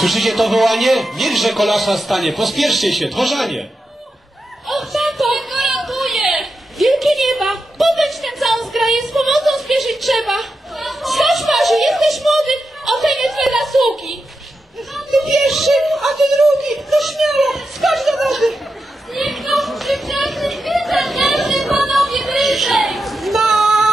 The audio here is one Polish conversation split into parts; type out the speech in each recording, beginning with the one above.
Słyszycie to wołanie? Niechże kolasza stanie, pospieszcie się, dworzanie!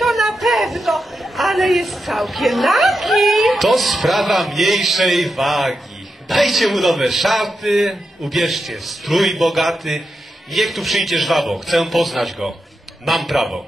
To na pewno, ale jest całkiem nagi. To sprawa mniejszej wagi. Dajcie mu nowe szaty, ubierzcie strój bogaty. Niech tu przyjdzie żwawo, chcę poznać go. Mam prawo.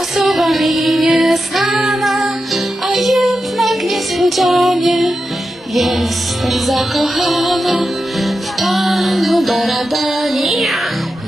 Osoba mi nieznana, a jednak niespodzianie Jestem zakochana Barabanie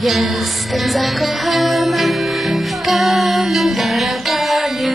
Jestem zakochana w panu Barabanie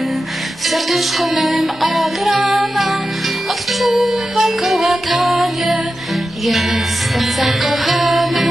W serduszku mym od rana odczuwam kołatanie. Jestem zakochana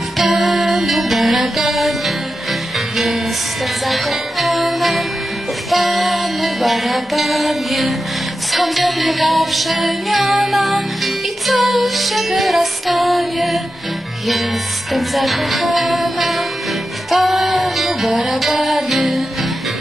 w panu Barabanie Jestem zakochana w panu Barabanie Skąd ze mnie ta przemiana i co się teraz Jestem zakochana w panu Barabanie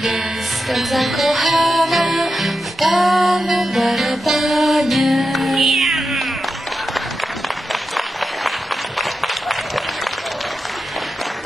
Jestem zakochana w panu Barabanie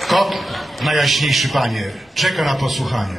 Kot, najjaśniejszy panie, czeka na posłuchanie.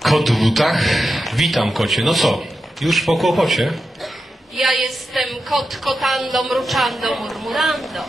Kot w butach? Witam, kocie. No co, już po kłopocie? Ja jestem kot kotando, mruczando, murmurando,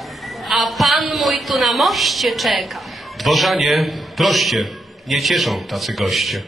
a pan mój tu na moście czeka. Dworzanie, proście, nie cieszą tacy goście.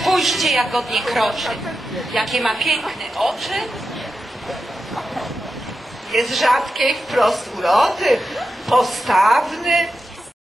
Spójrzcie, jak godnie kroczy. Jakie ma piękne oczy. Jest rzadkiej wprost urody, postawny,